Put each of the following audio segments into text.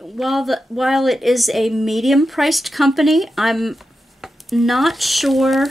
while the while it is a medium priced company, I'm not sure.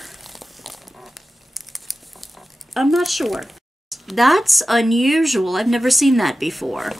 I'm not sure. That's unusual. I've never seen that before.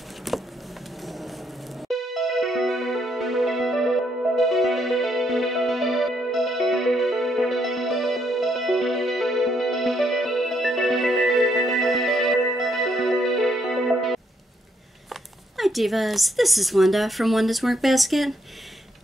Divas, this is Wanda from Wanda's Workbasket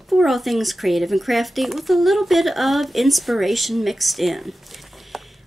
for all things creative and crafty with a little bit of inspiration mixed in.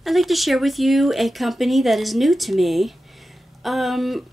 I'd like to share with you a company that is new to me. Um,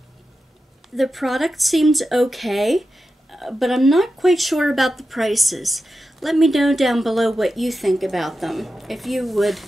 the product seems okay, uh, but I'm not quite sure about the prices. Let me know down below what you think about them. If you would,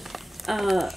uh,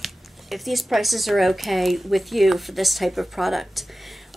if these prices are okay with you for this type of product.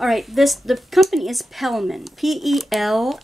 All right, this the company is Pelman, P-E-L-M-A-N.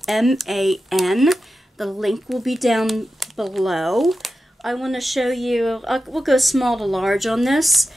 The link will be down below. I want to show you, uh, we'll go small to large on this.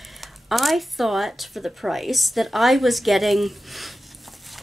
I thought for the price that I was getting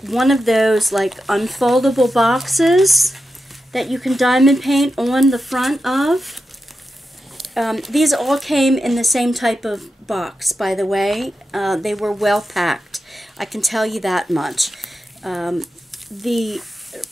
one of those like unfoldable boxes that you can diamond paint on the front of. Um, these all came in the same type of box, by the way. Uh, they were well packed. I can tell you that much. Um, the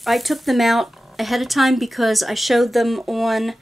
I took them out ahead of time because I showed them on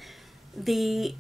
the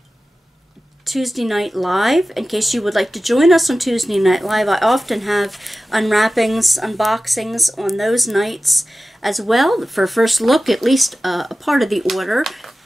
Tuesday Night Live. In case you would like to join us on Tuesday Night Live, I often have unwrappings, unboxings on those nights as well. For a first look, at least uh, a part of the order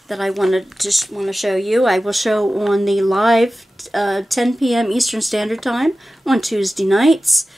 that I wanted to want to show you. I will show on the live uh, 10 p.m. Eastern Standard Time on Tuesday nights.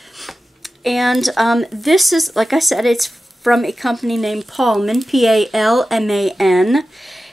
And um, this is, like I said, it's from a company named Palman, P-A-L-M-A-N.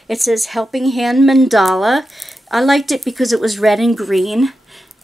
It says Helping Hand Mandala. I liked it because it was red and green.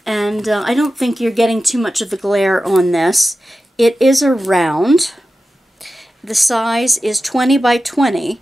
And uh, I don't think you're getting too much of the glare on this. It is a round. The size is 20 by 20,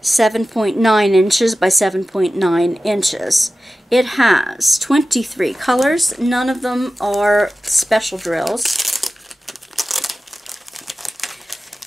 7.9 inches by 7.9 inches. It has 23 colors. None of them are special drills.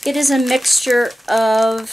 It is a mixture of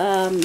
um,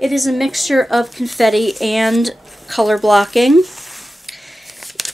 it is a mixture of confetti and color blocking.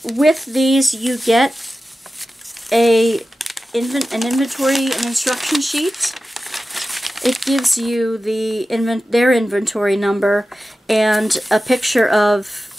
With these you get a an inventory and instruction sheet. It gives you the invent their inventory number and a picture of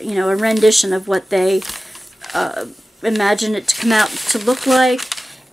you know, a rendition of what they uh, imagine it to come out to look like.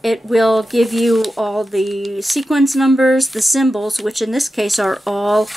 It will give you all the sequence numbers, the symbols, which in this case are all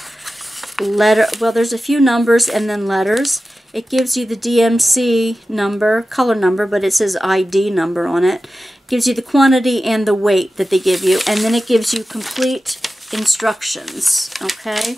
letter, well there's a few numbers and then letters. It gives you the DMC number, color number, but it says ID number on it. it. Gives you the quantity and the weight that they give you, and then it gives you complete instructions, okay?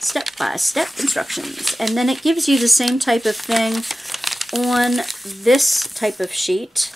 Step-by-step -step instructions. And then it gives you the same type of thing on this type of sheet,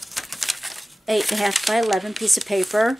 8.5 by 11 piece of paper.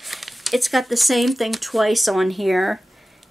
It's got the same thing twice on here.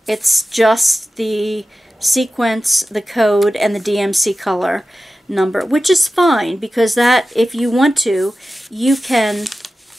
It's just the sequence, the code, and the DMC color number, which is fine because that, if you want to, you can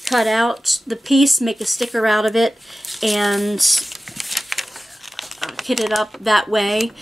cut out the piece, make a sticker out of it, and kit it up that way.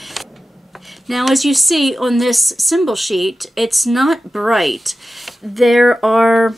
Now as you see on this symbol sheet, it's not bright. There are,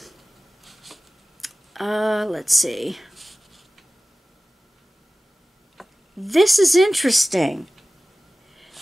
uh, let's see. This is interesting.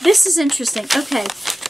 This is interesting. Okay,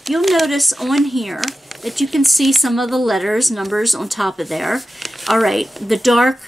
you'll notice on here that you can see some of the letters, numbers on top of there. All right, the dark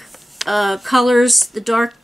uh, colors, the dark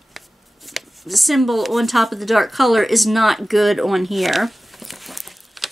symbol on top of the dark color is not good on here.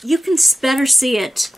You can better see it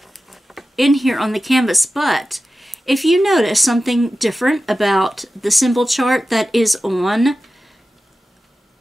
in here on the canvas, but if you notice something different about the symbol chart that is on,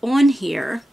on here,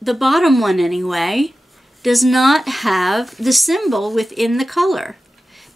the bottom one anyway, does not have the symbol within the color.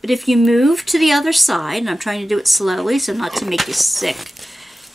But if you move to the other side, and I'm trying to do it slowly so not to make you sick,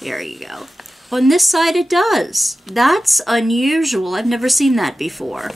there you go. On this side it does. That's unusual. I've never seen that before.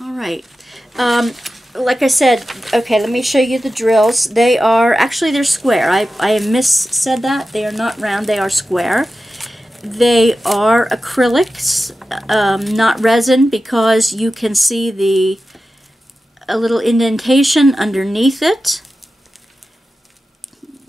Alright. Um, like I said, okay, let me show you the drills. They are, actually they're square. I, I miss said that. They are not round, they are square. They are acrylics, um, not resin, because you can see the a little indentation underneath it,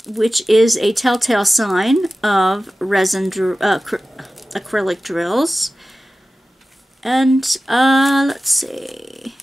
which is a telltale sign of resin uh, acrylic drills. And uh, let's see,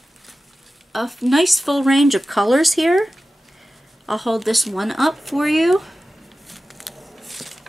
a nice full range of colors here. I'll hold this one up for you.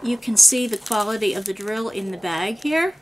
You can see the quality of the drill in the bag here.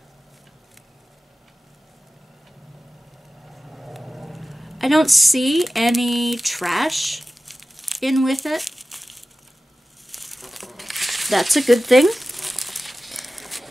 I don't see any trash in with it. That's a good thing.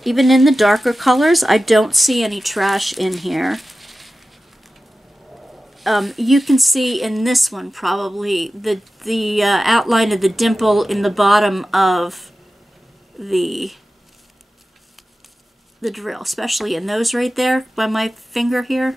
Even in the darker colors, I don't see any trash in here. Um, you can see in this one probably the, the uh, outline of the dimple in the bottom of the the drill, especially in those right there by my finger here.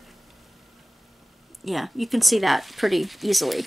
Yeah, you can see that pretty easily.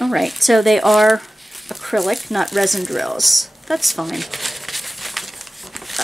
Alright, so they are acrylic, not resin drills. That's fine.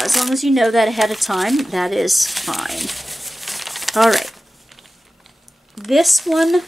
As long as you know that ahead of time, that is fine. Alright. This one,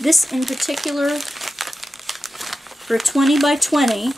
this in particular, for 20 by 20,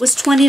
was $20.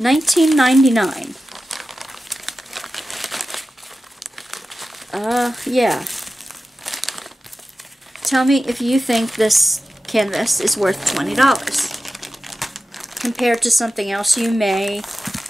19.99. Uh, yeah. Tell me if you think this canvas is worth $20 compared to something else you may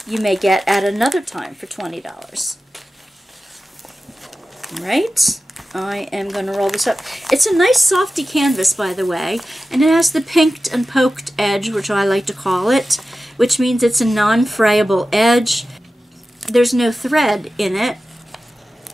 you may get at another time for $20. Right? I am going to roll this up. It's a nice softy canvas, by the way, and it has the pinked and poked edge, which I like to call it, which means it's a non-frayable edge. There's no thread in it,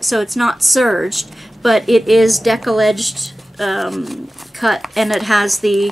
so it's not serged, but it is decal-edged um, cut, and it has the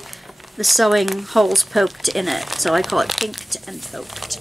the sewing holes poked in it, so I call it pinked and poked.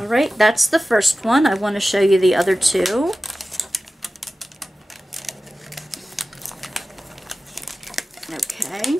Alright, that's the first one. I want to show you the other two. Okay.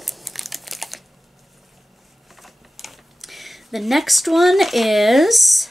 The next one is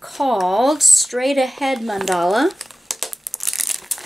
called Straight Ahead Mandala.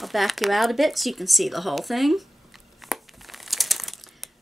I'll back you out a bit so you can see the whole thing.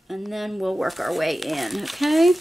And then we'll work our way in, okay?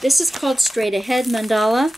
This is called Straight Ahead Mandala.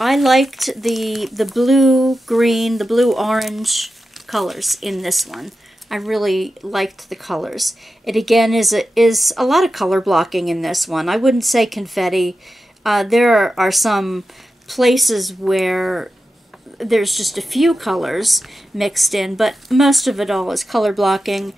I liked the, the blue, green, the blue-orange colors in this one. I really liked the colors. It again is a, is a lot of color blocking in this one. I wouldn't say confetti. Uh, there are, are some places where there's just a few colors mixed in, but most of it all is color blocking.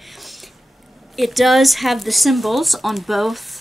It does have the symbols on both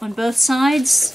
on both sides.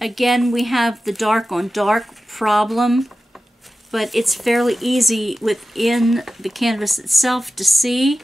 Again, we have the dark on dark problem but it's fairly easy within the canvas itself to see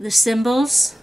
the symbols.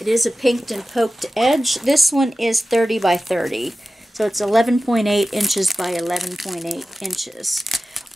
It is a pinked and poked edge. This one is 30 by 30, so it's 11.8 inches by 11.8 inches.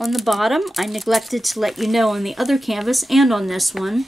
On the bottom, I neglected to let you know on the other canvas and on this one,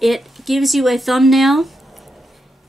it gives you a thumbnail.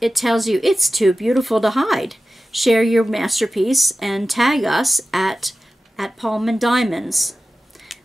It tells you it's too beautiful to hide. Share your masterpiece and tag us at at Palman Diamonds.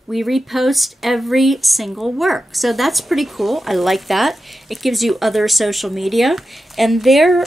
We repost every single work. So that's pretty cool. I like that. It gives you other social media. And their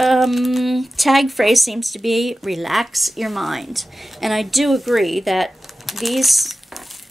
um, tag phrase seems to be relax your mind. And I do agree that these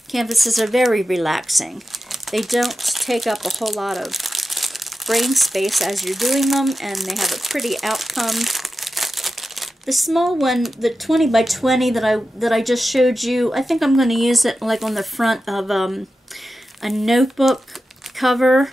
canvases are very relaxing. They don't take up a whole lot of brain space as you're doing them, and they have a pretty outcome the small one, the 20 by 20 that I that I just showed you, I think I'm going to use it like on the front of um, a notebook cover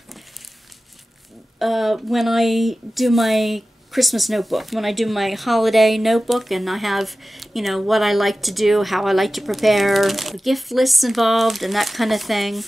uh, when I do my Christmas notebook, when I do my holiday notebook and I have, you know, what I like to do, how I like to prepare, the gift lists involved and that kind of thing.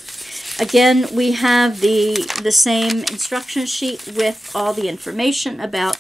Again, we have the, the same instruction sheet with all the information about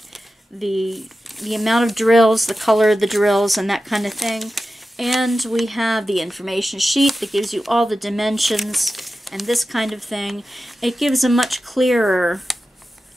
the the amount of drills, the color of the drills, and that kind of thing. And we have the information sheet that gives you all the dimensions and this kind of thing. It gives a much clearer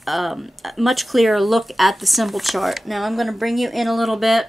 um, much clearer look at the symbol chart. Now I'm going to bring you in a little bit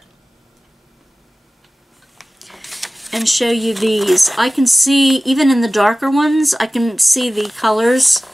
and show you these. I can see, even in the darker ones, I can see the colors,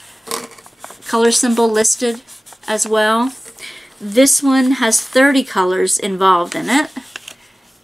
color symbol listed as well. This one has 30 colors involved in it.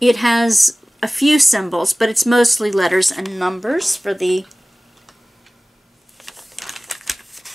It has a few symbols, but it's mostly letters and numbers for the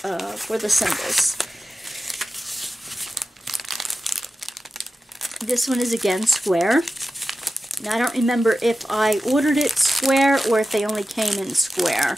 uh, for the symbols. This one is again square. Now I don't remember if I ordered it square or if they only came in square.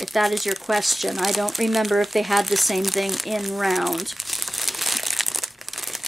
If that is your question, I don't remember if they had the same thing in round.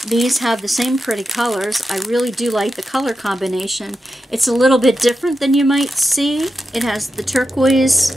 These have the same pretty colors. I really do like the color combination. It's a little bit different than you might see. It has the turquoise.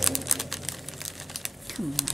Come on.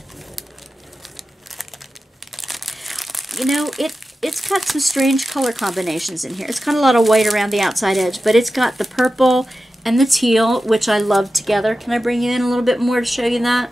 You know, it it's got some strange color combinations in here. It's got a lot of white around the outside edge, but it's got the purple and the teal, which I love together. Can I bring you in a little bit more to show you that?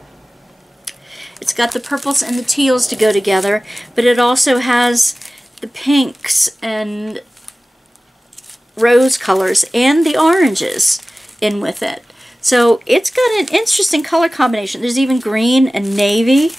It's got the purples and the teals to go together, but it also has the pinks and rose colors and the oranges in with it. So it's got an interesting color combination. There's even green and navy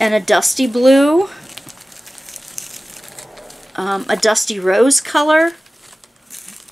and a dusty blue um, a dusty rose color,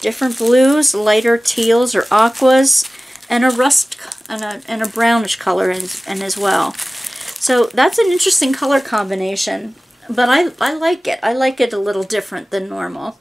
different blues, lighter teals or aquas, and a rust and a, and a brownish color in as well. So that's an interesting color combination, but I, I like it. I like it a little different than normal.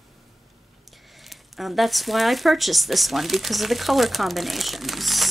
Um, that's why I purchased this one, because of the color combinations.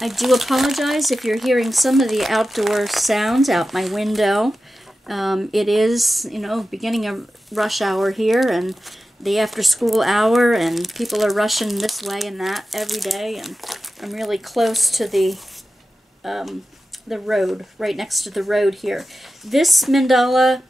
I do apologize if you're hearing some of the outdoor sounds out my window. Um, it is, you know, beginning of rush hour here and the after school hour and people are rushing this way and that every day and I'm really close to the um, the road, right next to the road here. This mandala,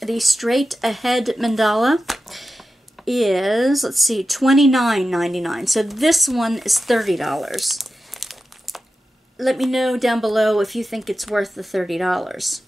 the straight ahead mandala, is, let's see, $29.99. So this one is $30 let me know down below if you think it's worth the $30.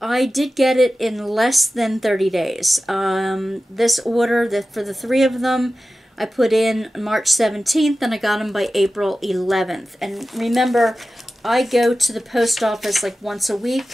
I did get it in less than 30 days. Um, this order, the, for the three of them, I put in March 17th and I got them by April 11th. And remember, I go to the post office like once a week.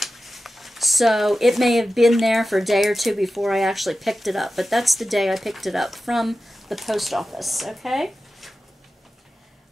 So it may have been there for a day or two before I actually picked it up. But that's the day I picked it up from the post office, okay?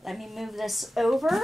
Let me move this over.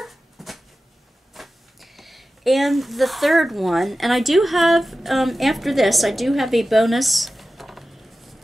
And the third one, and I do have, um, after this, I do have a bonus,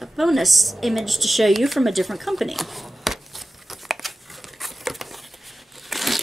a bonus image to show you from a different company.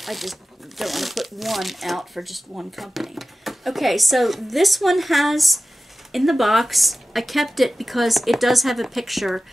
I just don't want to put one out for just one company. Okay, so this one has, in the box, I kept it because it does have a picture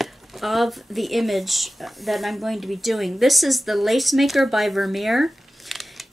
of the image that I'm going to be doing. This is the Lace Maker by Vermeer.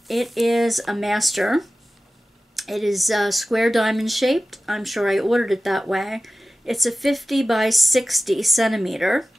It is a master it is uh, square diamond shaped. I'm sure I ordered it that way. It's a 50 by 60 centimeter,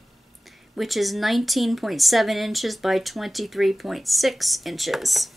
which is 19.7 inches by 23.6 inches.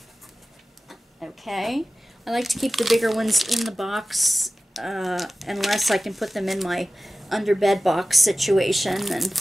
Okay. I like to keep the bigger ones in the box uh, unless I can put them in my under bed box situation. And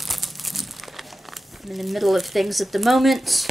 I'm in the middle of things at the moment.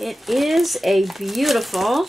It is a beautiful,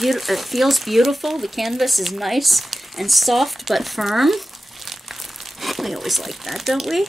be it feels beautiful. The canvas is nice and soft but firm. We always like that, don't we?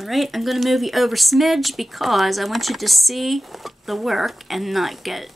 All right, I'm going to move you over smidge because I want you to see the work and not get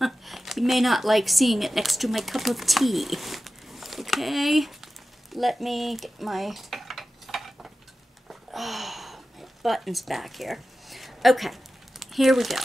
you may not like seeing it next to my cup of tea. Okay, let me get my, oh, my buttons back here. Okay, here we go.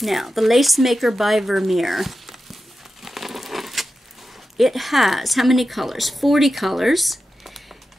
Now, the Lace Maker by Vermeer. It has how many colors? 40 colors.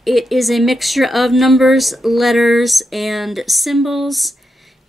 It is a mixture of numbers, letters, and symbols.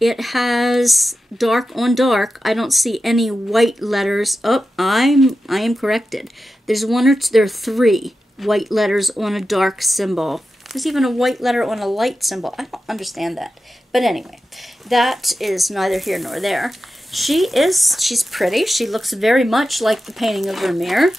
It has dark on dark. I don't see any white letters. Oh, I'm I am corrected. There's one or two, there are three white letters on a dark symbol. There's even a white letter on a light symbol. I don't understand that. But anyway, that is neither here nor there. She is, she's pretty. She looks very much like the painting of Vermeer.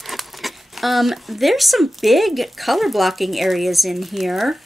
Um, there's some big color blocking areas in here.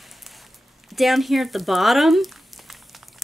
Down here at the bottom,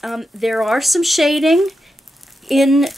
um, there are some shading in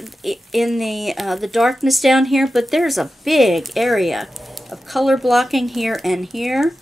in the uh, the darkness down here, but there's a big area of color blocking here and here.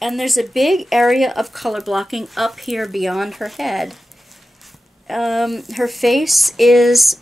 And there's a big area of color blocking up here beyond her head. Um, her face is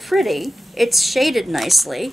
pretty. It's shaded nicely.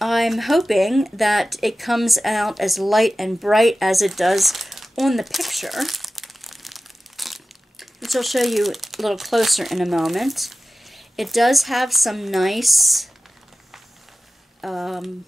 I'm hoping that it comes out as light and bright as it does on the picture, which I'll show you a little closer in a moment. It does have some nice, um,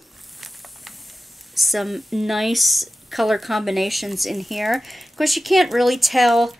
some nice color combinations in here. Of course, you can't really tell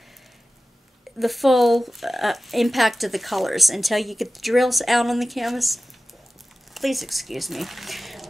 the full uh, impact of the colors until you get the drills out on the canvas. Please excuse me.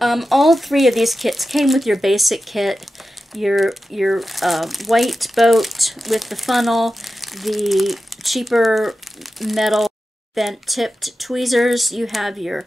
Um, all three of these kits came with your basic kit, your your uh, white boat with the funnel, the cheaper metal bent tipped tweezers. You have your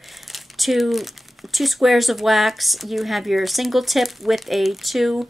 two two squares of wax. You have your single tip with a two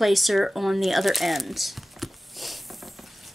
placer on the other end.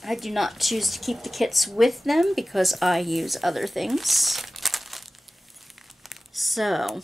I do not choose to keep the kits with them because I use other things. So,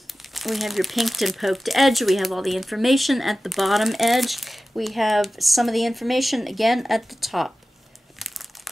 we have your pinked and poked edge. We have all the information at the bottom edge. We have some of the information, again, at the top.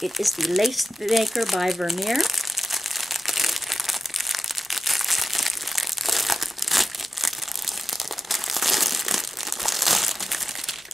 It is the Lace Maker by Vermeer.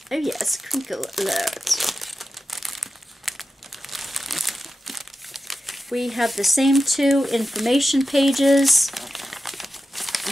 Oh yes, crinkle alert. We have the same two information pages.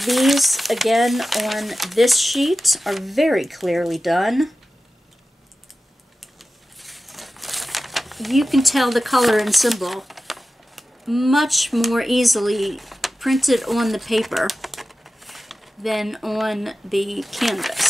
These, again, on this sheet are very clearly done. You can tell the color and symbol much more easily printed on the paper than on the canvas.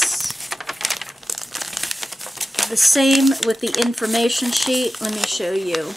The same with the information sheet. Let me show you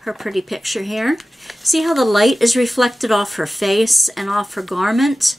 her pretty picture here. See how the light is reflected off her face and off her garment?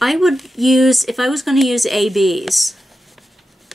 I would use, if I was going to use ABs,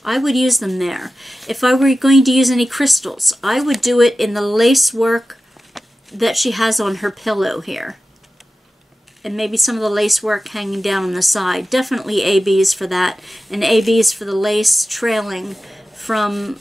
I would use them there. If I were going to use any crystals, I would do it in the lace work that she has on her pillow here. And maybe some of the lace work hanging down on the side. Definitely ABs for that. And ABs for the lace trailing from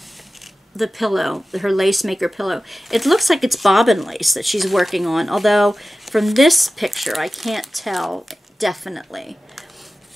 the pillow, her lace maker pillow. It looks like it's bobbin lace that she's working on, although from this picture I can't tell definitely.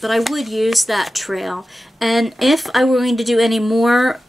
But I would use that trail. And if I were going to do any more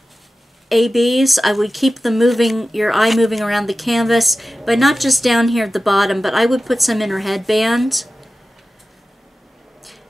ABs, I would keep the moving, your eye moving around the canvas, but not just down here at the bottom, but I would put some in her headband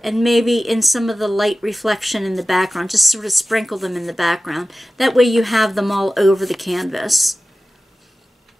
and maybe in some of the light reflection in the background, just sort of sprinkle them in the background. That way you have them all over the canvas.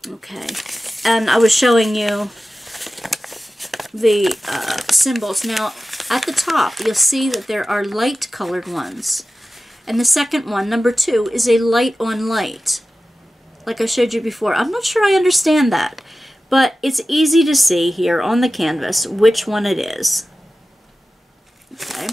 Okay, and I was showing you the uh, symbols. Now, at the top, you'll see that there are light colored ones. And the second one, number two, is a light on light. Like I showed you before. I'm not sure I understand that. But it's easy to see here on the canvas which one it is. Okay.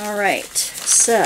All right, so.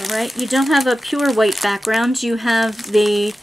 All right, you don't have a pure white background. You have the,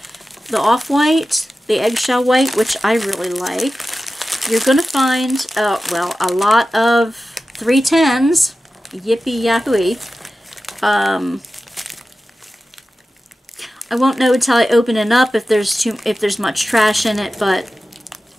the off-white, the eggshell white, which I really like. You're going to find, uh, well, a lot of 310s. Yippee yahoo um, I won't know until I open it up if there's too if there's much trash in it, but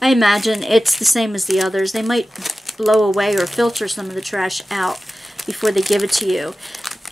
I imagine it's the same as the others. They might blow away or filter some of the trash out before they give it to you.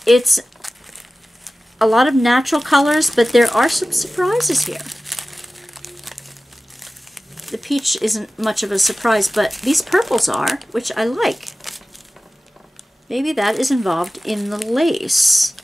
It's a lot of natural colors, but there are some surprises here. The peach isn't much of a surprise, but these purples are, which I like. Maybe that is involved in the lace.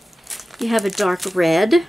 You have a dark red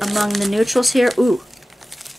among the neutrals here. Ooh,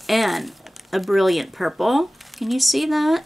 and a brilliant purple. Can you see that?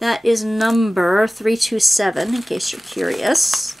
That is number 327, in case you're curious.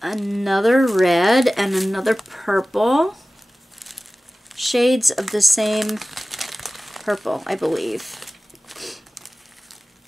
Another red and another purple. Shades of the same purple, I believe.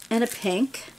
And a pink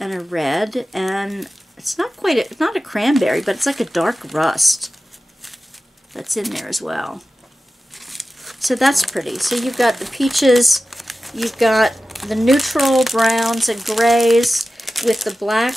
and a red and it's not quite a, not a cranberry, but it's like a dark rust that's in there as well. So that's pretty. So you've got the peaches, you've got the neutral browns and grays with the black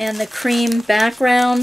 and the cream background.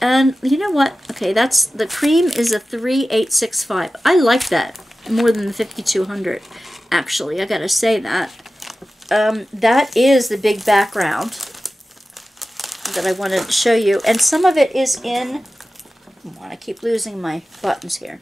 And you know what? Okay, that's the cream is a 3865. I like that more than the 5200 actually. I gotta say that. Um, that is the big background that I wanted to show you. And some of it is in, I keep losing my buttons here.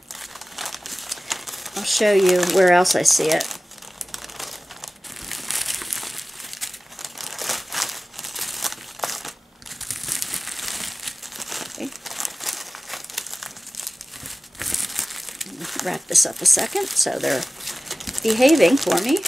I'll show you where else I see it. Wrap this up a second so they're behaving for me.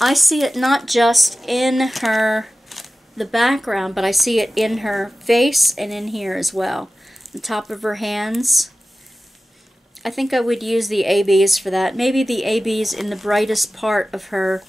I see it not just in her, the background, but I see it in her face and in here as well. The top of her hands. I think I would use the ABs for that. Maybe the ABs in the brightest part of her,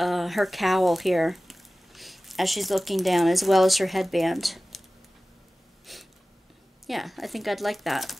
uh, her cowl here as she's looking down, as well as her headband. Yeah, I think I'd like that.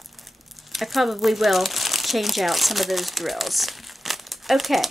I probably will change out some of those drills. Okay.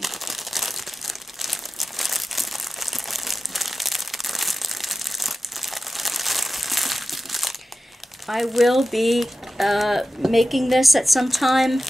I will be uh, making this at some time,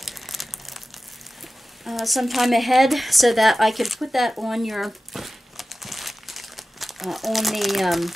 uh, sometime ahead, so that I can put that on your, uh, on the um,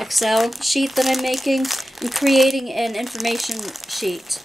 Excel sheet that I'm making. I'm creating an information sheet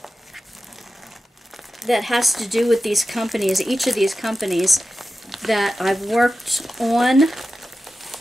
that has to do with these companies, each of these companies that I've worked on,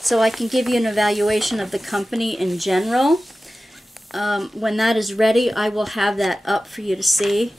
so I can give you an evaluation of the company in general um, when that is ready, I will have that up for you to see.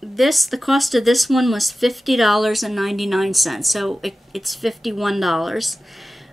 This, the cost of this one was $50.99, so it, it's $51.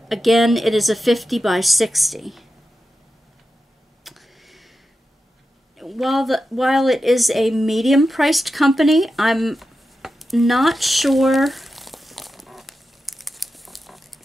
Again, it is a 50 by 60. While, the, while it is a medium-priced company, I'm not sure...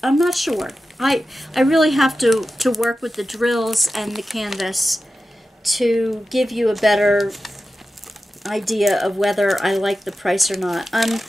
I'm not sure. I, I really have to, to work with the drills and the canvas to give you a better idea of whether I like the price or not. I'm,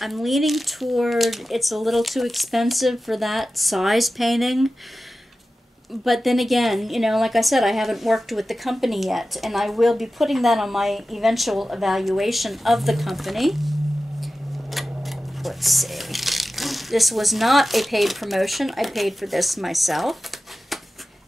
I'm leaning toward it's a little too expensive for that size painting. But then again, you know, like I said, I haven't worked with the company yet, and I will be putting that on my eventual evaluation of the company. Let's see. This was not a paid promotion. I paid for this myself,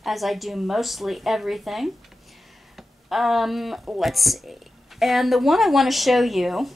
as I do mostly everything. Um, let's see. And the one I want to show you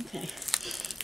Okay.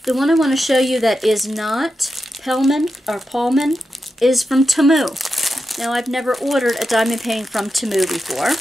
The one I want to show you that is not Pellman or Paulman is from Temu. Now, I've never ordered a diamond painting from Temu before.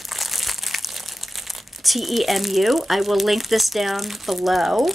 T-E-M-U. I will link this down below.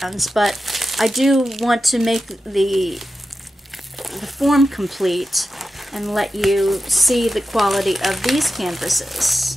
Um, but I do want to make the, the form complete and let you see the quality of these canvases.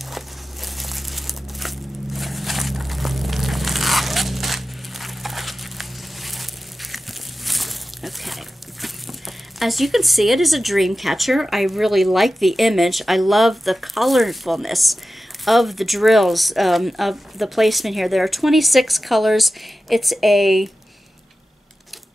As you can see, it is a dream catcher. I really like the image. I love the colorfulness of the drills, um, of the placement here. There are 26 colors. It's a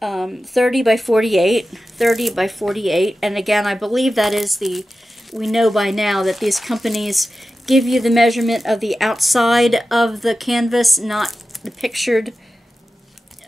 um, 30 by 48, 30 by 48, and again, I believe that is the, we know by now that these companies give you the measurement of the outside of the canvas, not the pictured,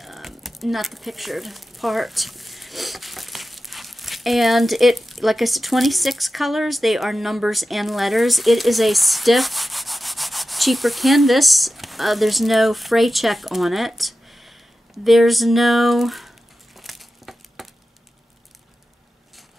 um, not the pictured part. And it, like I said, 26 colors. They are numbers and letters. It is a stiff, cheaper canvas. Uh, there's no fray check on it. There's no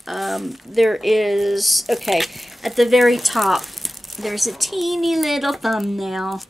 Um, there is, okay, at the very top, there's a teeny little thumbnail.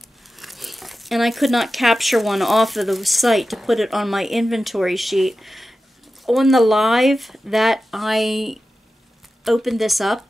And I could not capture one off of the site to put it on my inventory sheet. On the live that I opened this up,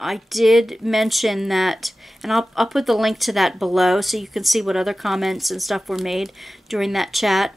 I did mention that, and I'll, I'll put the link to that below so you can see what other comments and stuff were made during that chat.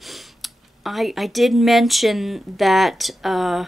I, I did mention that uh,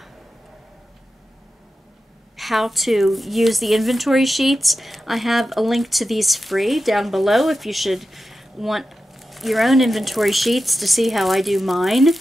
how to use the inventory sheets. I have a link to these free down below if you should want your own inventory sheets to see how I do mine.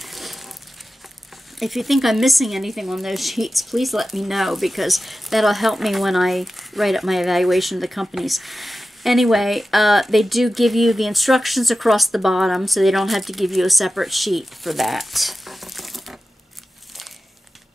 If you think I'm missing anything on those sheets, please let me know because that'll help me when I write up my evaluation of the companies. Anyway, uh, they do give you the instructions across the bottom, so they don't have to give you a separate sheet for that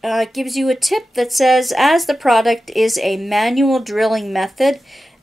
uh, gives you a tip that says, as the product is a manual drilling method,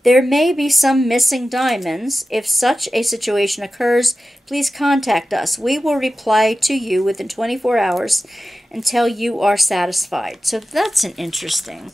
there may be some missing diamonds. If such a situation occurs, please contact us. We will reply to you within 24 hours until you are satisfied. So that's an interesting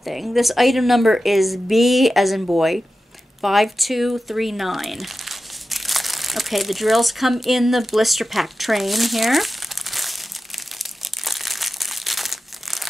thing. This item number is B as in boy, 5239. Okay, the drills come in the blister pack train here.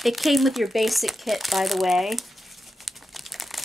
It came with your basic kit, by the way.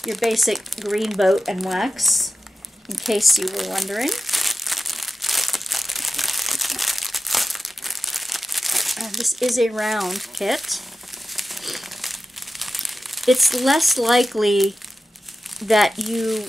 Your basic green boat and wax, in case you were wondering. Uh, this is a round kit. It's less likely that you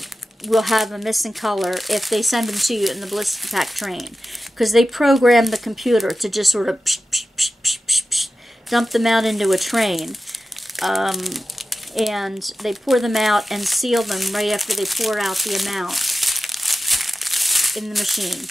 will have a missing color if they send them to you in the blister pack train because they program the computer to just sort of psh, psh, dump them out into a train. Um, and they pour them out and seal them right after they pour out the amount in the machine.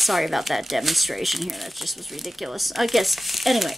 Sorry about that demonstration here. That just was ridiculous. I guess, anyway.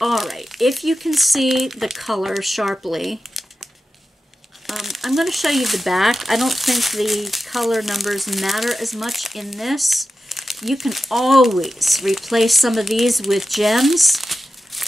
Alright, if you can see the color sharply, um, I'm going to show you the back. I don't think the color numbers matter as much in this. You can always replace some of these with gems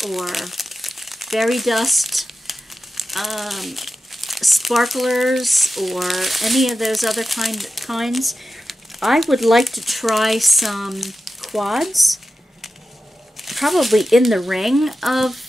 or fairy dust, um, sparklers, or any of those other kind kinds. I would like to try some quads, probably in the ring of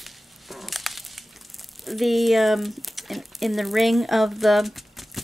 the um, in, in the ring of the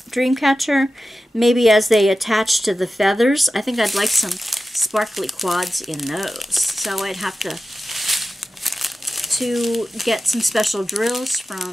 Dreamcatcher, maybe as they attach to the feathers. I think I'd like some sparkly quads in those. So I'd have to to get some special drills from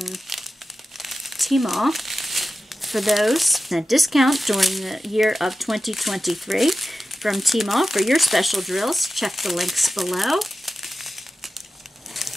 Tmall for those. A discount during the year of 2023 from Tmall for your special drills. Check the links below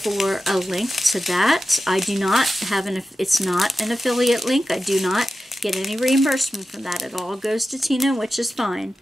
for a link to that. I do not have an, it's not an affiliate link. I do not get any reimbursement from that. It all goes to Tina, which is fine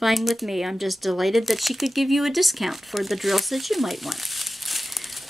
fine with me. I'm just delighted that she could give you a discount for the drills that you might want.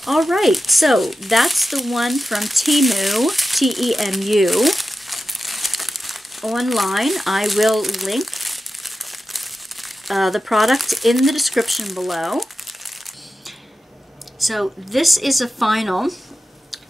All right, so that's the one from Temu, T-E-M-U. Online, I will link uh, the product in the description below. So this is a final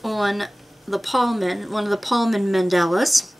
on the Paulman, one of the Paulman mandalas.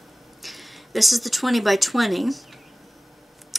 This is the 20 by 20.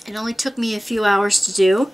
It only took me a few hours to do.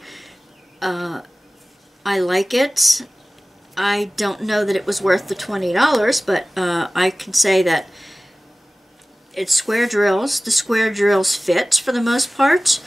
Uh, I like it. I don't know that it was worth the $20, but uh, I can say that it's square drills. The square drills fit for the most part.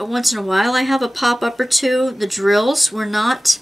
Once in a while I have a pop-up or two. The drills were not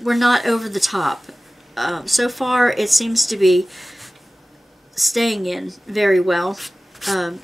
were not over the top. Uh, so far it seems to be staying in very well. Um,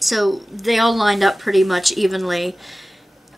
so they all lined up pretty much evenly.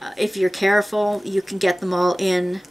uh, if you're careful, you can get them all in.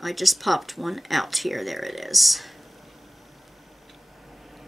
I just popped one out here. There it is.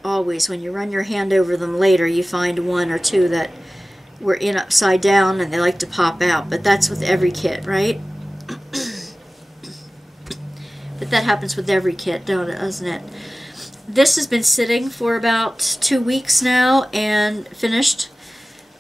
Always, when you run your hand over them later, you find one or two that were in upside down and they like to pop out. But that's with every kit, right? but that happens with every kit, doesn't it? This has been sitting for about two weeks now and finished.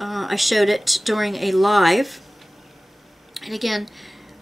Uh, I showed it during a live. And again,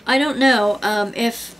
I don't know um, if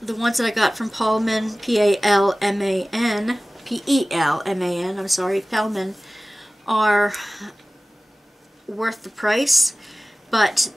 the ones that I got from Palman, P-A-L-M-A-N, P-E-L-M-A-N, I'm sorry, Pelman, are worth the price, but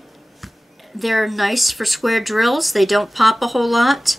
they're nice for square drills. They don't pop a whole lot.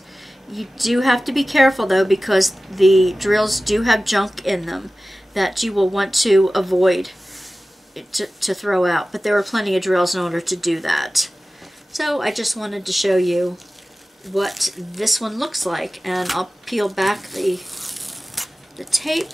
You do have to be careful though because the drills do have junk in them that you will want to avoid to, to throw out. But there are plenty of drills in order to do that. So I just wanted to show you what this one looks like and I'll peel back the the tape.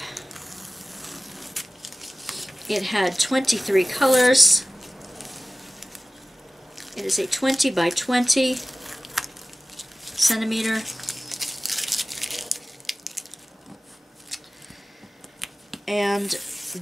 It had 23 colors. It is a 20 by 20 centimeter. And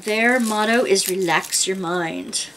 their motto is relax your mind.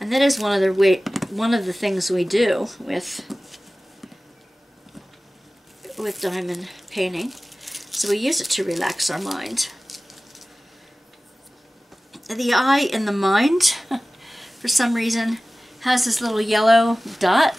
And that is one of the way, one of the things we do with with diamond painting. So we use it to relax our mind. The eye in the mind, for some reason, has this little yellow dot.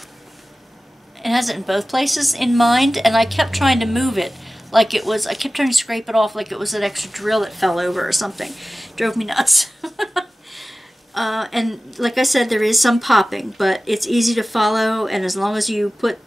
It has it in both places in mind, and I kept trying to move it like it was, I kept trying to scrape it off like it was an extra drill that fell over or something. Drove me nuts. uh, and like I said, there is some popping, but it's easy to follow, and as long as you put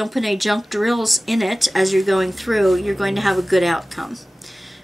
don't put any junk drills in it as you're going through, you're going to have a good outcome.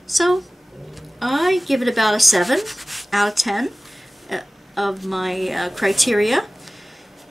So I give it about a 7 out of 10 uh, of my uh, criteria,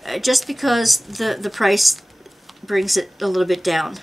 uh, just because the, the price brings it a little bit down.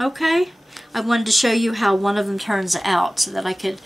Okay, I wanted to show you how one of them turns out so that I could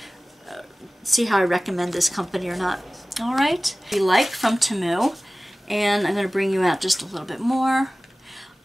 uh, see how I recommend this company or not. All right, we like from Temu, and I'm going to bring you out just a little bit more.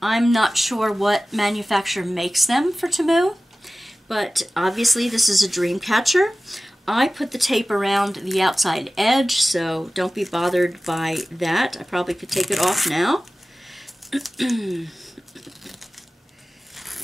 I'm not sure what manufacturer makes them for Temu, but obviously this is a dream catcher. I put the tape around the outside edge, so don't be bothered by that. I probably could take it off now.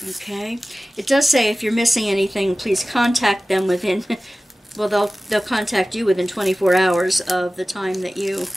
okay. It does say if you're missing anything, please contact them within, well, they'll, they'll contact you within 24 hours of the time that you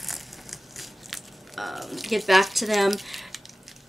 um, get back to them.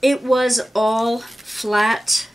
It was all flat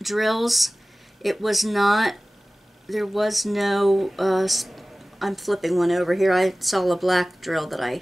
drills. It was not, there was no, uh, I'm flipping one over here. I saw a black drill that I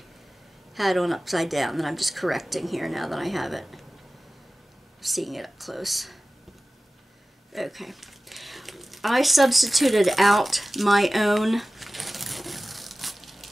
had on upside down that I'm just correcting here now that I have it. Seeing it up close. Okay. I substituted out my own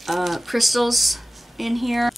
uh, crystals in here.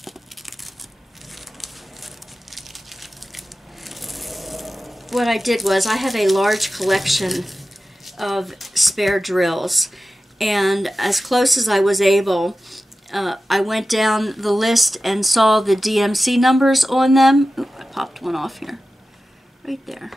What I did was I have a large collection of spare drills and as close as I was able uh, I went down the list and saw the DMC numbers on them. Ooh, I popped one off here. Right there.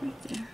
Right there.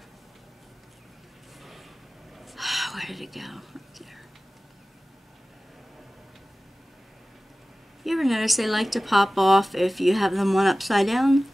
Where did it go? You ever notice they like to pop off if you have them one upside down?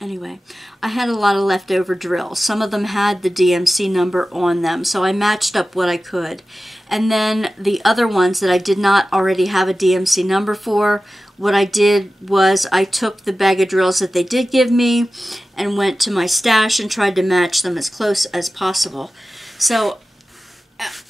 Anyway, I had a lot of leftover drills. Some of them had the DMC number on them, so I matched up what I could. And then the other ones that I did not already have a DMC number for, what I did was I took the bag of drills that they did give me and went to my stash and tried to match them as close as possible. So,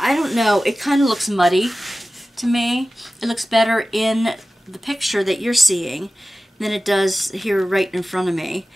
I don't know, it kind of looks muddy to me. It looks better in the picture that you're seeing than it does here right in front of me.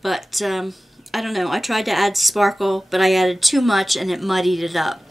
But, um, I don't know. I tried to add sparkle, but I added too much and it muddied it up.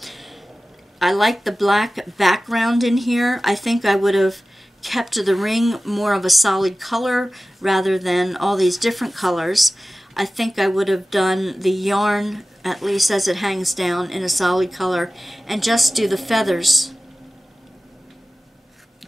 I like the black background in here. I think I would have kept the ring more of a solid color rather than all these different colors. I think I would have done the yarn, at least as it hangs down, in a solid color, and just do the feathers.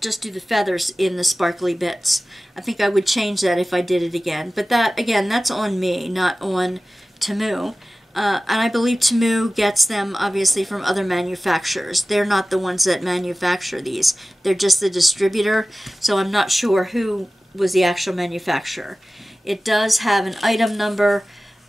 Just do the feathers in the sparkly bits. I think I would change that if I did it again. But that, again, that's on me, not on Temu. Uh, and I believe Temu gets them obviously from other manufacturers. They're not the ones that manufacture these. They're just the distributor. So I'm not sure who was the actual manufacturer. It does have an item number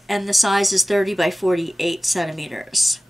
and the size is 30 by 48 centimeters.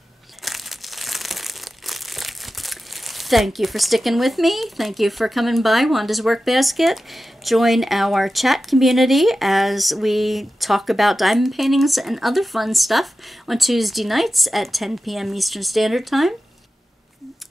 Thank you for sticking with me. Thank you for coming by Wanda's Workbasket. Join our chat community as we talk about diamond paintings and other fun stuff on Tuesday nights at 10 p.m. Eastern Standard Time.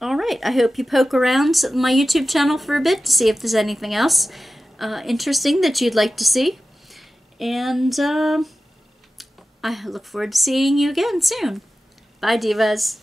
All right, I hope you poke around my YouTube channel for a bit to see if there's anything else uh, interesting that you'd like to see. And uh, I look forward to seeing you again soon. Bye, Divas.